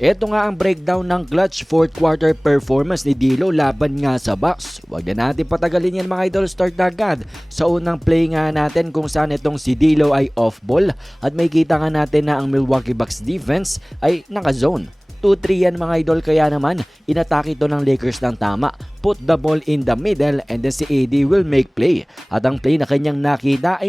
Ito nga ang breakdown ng clutch fourth quarter performance ni Dilo laban nga sa Bucks. Huwag na natin patagalin yan mga idol, start na agad. Sa unang play nga natin kung saan itong si Dilo ay off ball at may kita nga natin na ang Milwaukee Bucks defense ay naka-zone. 2-3 yan mga idol kaya naman inatake ito ng Lakers ng tama. Put the ball in the middle and then si AD will make play. At ang play na kanyang nakita ay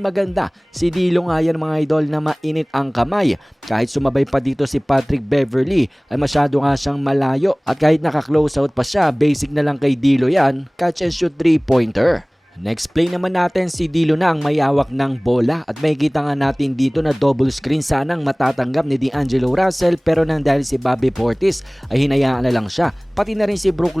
maganda. Si Dilo nga yan mga idol na mainit ang kamay. Kahit sumabay pa dito si Patrick Beverly ay masyado nga siyang malayo. At kahit naka-close out pa siya, basic na lang kay Dilo yan, catch and shoot 3-pointer. Next play naman natin si Dilo na ang mayawak ng bola at makikita nga natin dito na double screen sanang matatanggap ni D'Angelo Russell pero nang dahil si Bobby Portis ay hinayaan na lang siya. Pati na rin si Brook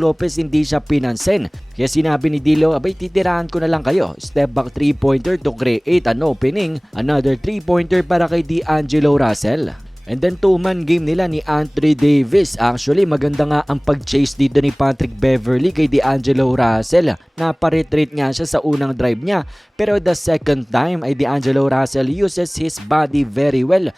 Lopez hindi siya pinansin. Kaya sinabi ni Dilo, abay titirahan ko na lang kayo. Step back 3-pointer to create an opening. Another 3-pointer para kay D'Angelo Russell. And then two-man game nila ni Anthony Davis. Actually, maganda nga ang pag-chase dito ni Patrick Beverly kay D'Angelo Russell. Napa-retreat nga siya sa unang drive niya. Pero the second time ay D'Angelo Russell uses his body very well.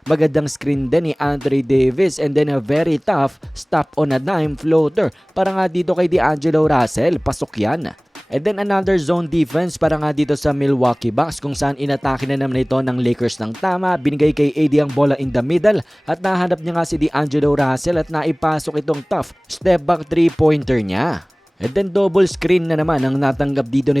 Magandang screen din ni Anthony Davis and then a very tough stop on a dime floater. Para nga dito kay D'Angelo Russell, pasok yan. And then another zone defense para nga dito sa Milwaukee Bucks kung saan inatake na naman ito ng Lakers ng tama. Binigay kay AD ang bola in the middle at nahanap niya nga si D'Angelo Russell at naipasok itong tough step back 3-pointer niya. And then double screen na naman ang natanggap dito ni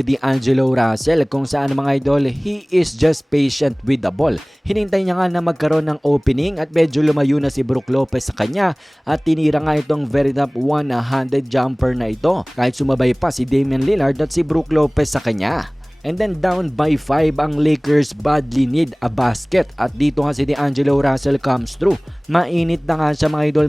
D'Angelo Russell kung saan mga idol, he is just patient with the ball. Hinintay niya nga na magkaroon ng opening at medyo lumayo na si Brook Lopez sa kanya at tinira nga itong very top one-handed jumper na ito kahit sumabay pa si Damian Lillard at si Brook Lopez sa kanya. And then down by 5 ang Lakers badly need a basket at dito nga si D'Angelo Russell comes through. Mainit na nga siya mga idol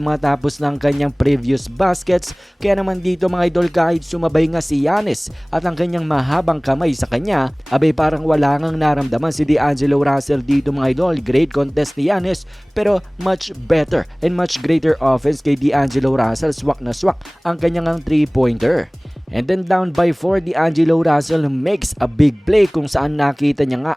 matapos ng kanyang previous baskets kaya naman dito mga idol kahit sumabay nga si Giannis at ang kanyang mahabang kamay sa kanya abay parang wala ngang naramdaman si D'Angelo Russell dito mga idol. Great contest ni Giannis pero much better and much greater offense kay D'Angelo Russell. Swak na swak ang kanyang 3-pointer. And then down by 4, D'Angelo Russell makes a big play kung saan nakita niya nga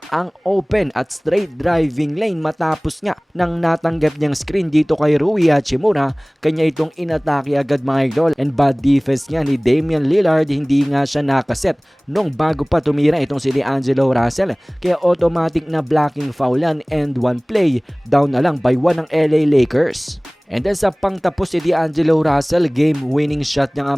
ang open at straight driving lane matapos nga nang natanggap niyang screen dito kay Rui Hachimura. Kanya itong inatake agad mga idol and bad defense niya ni Damian Lillard hindi nga siya nakaset nung bago pa tumira itong si D'Angelo Russell. Kaya automatic na blocking foul yan and one play down na lang by 1 ng LA Lakers. And then sa pangtapos si D'Angelo Russell, game-winning shot niya nga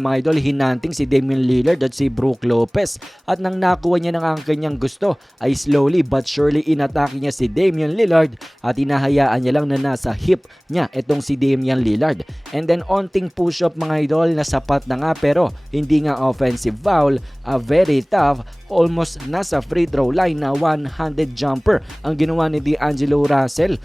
mga idol, hinanting si Damian Lillard at si Brook Lopez. At nang nakuha niya nga ang kanyang gusto, ay slowly but surely inatake niya si Damian Lillard at inahayaan niya lang na nasa hip niya itong si Damian Lillard. And then onting push-up mga idol na sapat na nga pero hindi nga offensive foul, a very tough, almost nasa free throw line na one-handed jumper ang ginawa ni D'Angelo Russell.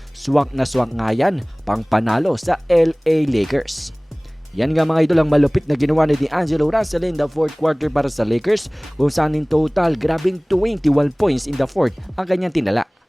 Swak na swak nga yan, pang panalo sa LA Lakers. Yan nga mga idol ang malupit na ginawa ni D'Angelo Russell in the fourth quarter para sa Lakers kung saan in total grabing 21 points in the fourth ang kanyang tinala.